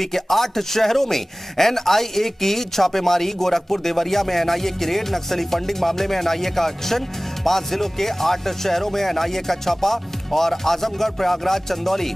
के आठ शहरों में एनआईए की छापेमारी। गोरखपुर, देवरिया में एनआईए की रेड, नक्सली फंडिंग मामले में एनआईए का एक्शन। पाँच जिलों के आठ शहरों में एनआईए का छापा और आजमगढ़, प्रयागराज, चंदौली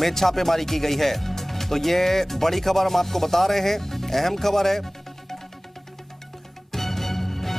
में छापेमारी की गई है। तो ये बड़ी खबर हम आपको बता रहे हैं, अहम खबर है।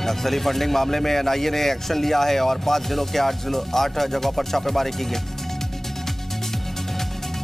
नक्सली फंडिंग मामले में एनआईए ने एक्शन लिया है और पाँच जिलों के आठ जिलों, आठ जगहों पर छापेमारी की गई।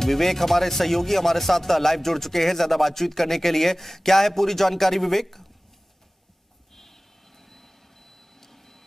विवेक हमारे सहयोगी, हमारे साथ लाइव जुड़ चुके हैं ज़्यादा बातचीत करने के लिए। क्या है पूरी जानकारी विवेक?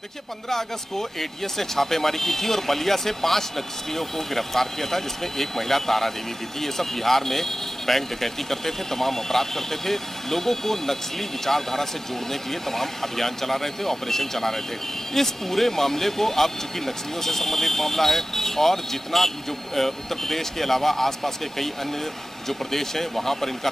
देखिए 15 अगस्त को एटीएस से छापेमारी की थी और बलिया से पाँच नक्सलियों को गिरफ़्तार किया था, जिसमें एक महिला तारा देवी भी थी। ये सब बिहार में बैंक डकैती करते थे, तमाम अपराध करते थे। लोगों को नक्सली विचारधारा से जोड़ने के लिए तमाम अभियान चला रहे थे, ऑपरेशन चला रहे थे। इस पूरे मामले को अब चूँकि नक्सलियों से संबंधित मामला है और जितना जो उत्तर प्रदेश के अलावा आसपास के कई अन्य जो प्रदेश हैं, वहाँ पर इनका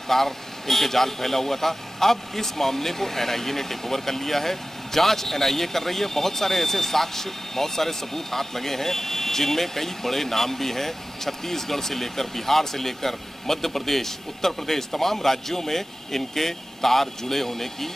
तार, इनके जाल फैला हुआ था। अब इस मामले को एनआईए ने टेक ओवर कर लिया है। जाँच एनआईए कर रही है। बहुत सारे ऐसे साक्ष्य, बहुत सारे सबूत हाथ लगे हैं। जिनमें कई बड़े नाम भी हैं, छत्तीसगढ़ से लेकर, बिहार से लेकर, मध्य प्रदेश, उत्तर प्रदेश, तमाम राज्यों में इनके तार जुड़े होने की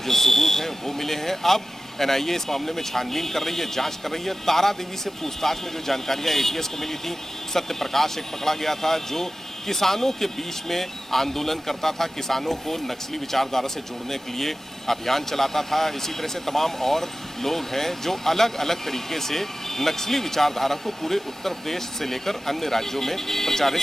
जो सबूत हैं, वो मिले हैं। अब एनआईए इस मामले में छानबीन कर रही है, जाँच कर रही है। तारा देवी से पूछताछ में जो जानकारियाँ एटीएस को मिली थी सत्य प्रकाश एक पकड़ा गया था, जो किसानों के बीच में आंदोलन करता था, किसानों को नक्सली विचारधारा से जोड़ने के लिए अभियान चलाता था। इसी तरह से तमाम और लोग हैं जो अलग अलग तरीके से नक्सली विचारधारा को पूरे उत्तर प्रदेश से लेकर अन्य राज्यों में प्रचारित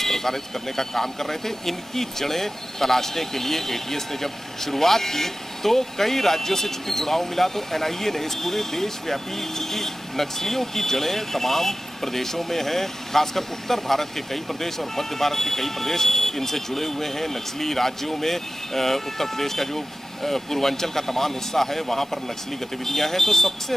प्रसारित करने का काम कर रहे थे। इनकी जड़ें तलाशने के लिए एटीएस ने जब शुरुआत की तो कई राज्यों से चूँकि जुड़ाव मिला तो एनआईए ने इस पूरे देशव्यापी चूँकि नक्सलियों की जड़ें तमाम प्रदेशों में हैं, खासकर उत्तर भारत के कई प्रदेश और मध्य भारत के कई प्रदेश इनसे जुड़े हुए हैं नक्सली राज्यों में। उत्तर प्रदेश का जो पूर्वांचल का तमाम हिस्सा है, वहाँ पर नक्सली गतिविधियाँ हैं। तो सबसे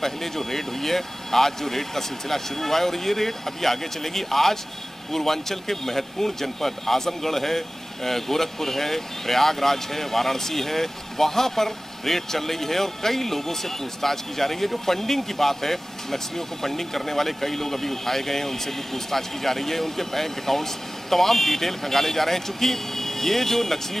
पहले जो रेड हुई है, आज जो रेड का सिलसिला शुरू हुआ है और ये रेड अभी आगे चलेगी। आज पूर्वांचल के महत्वपूर्ण जनपद आजमगढ़ है गोरखपुर है, प्रयागराज है, वाराणसी है, वहाँ पर रेट चल रही है और कई लोगों से पूछताछ की जा रही है। जो फंडिंग की बात है नक्सलियों को फंडिंग करने वाले कई लोग अभी उठाए गए हैं, उनसे भी पूछताछ की जा रही है। उनके बैंक अकाउंट्स तमाम डिटेल खंगाले जा रहे हैं। चूँकि ये जो नक्सली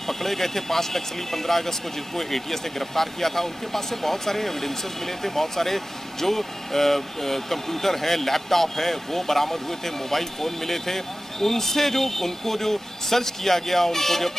पकड़े गए थे पाँच नक्सली, पंद्रह अगस्त को जिनको एटीएस ने गिरफ़्तार किया था, उनके पास से बहुत सारे एविडेंसेस मिले थे, बहुत सारे जो कंप्यूटर हैं लैपटॉप है, वो बरामद हुए थे मोबाइल फ़ोन मिले थे। उनसे जो, उनको जो सर्च किया गया, उनको जब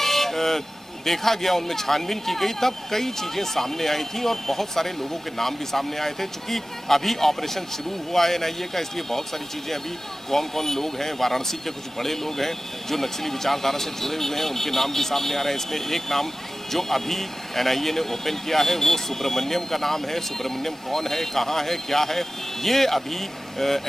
देखा गया उनमें छानबीन की गई तब कई चीज़ें सामने आई थी और बहुत सारे लोगों के नाम भी सामने आए थे चूँकि अभी ऑपरेशन शुरू हुआ है एनआईए का इसलिए बहुत सारी चीज़ें अभी कौन कौन लोग हैं वाराणसी के कुछ बड़े लोग हैं जो नक्सली विचारधारा से जुड़े हुए हैं उनके नाम भी सामने आ रहे हैं। इसमें एक नाम जो अभी एनआईए ने ओपन किया है वो सुब्रमण्यम का नाम है। सुब्रमण्यम कौन है कहाँ है क्या है ये अभी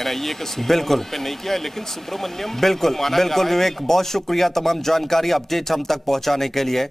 एनआईए के बिल्कुल। ओपन नहीं किया है लेकिन सुब्रमण्यम बिल्कुल बिल्कुल विवेक बहुत शुक्रिया तमाम जानकारी अपडेट हम तक पहुँचाने के लिए।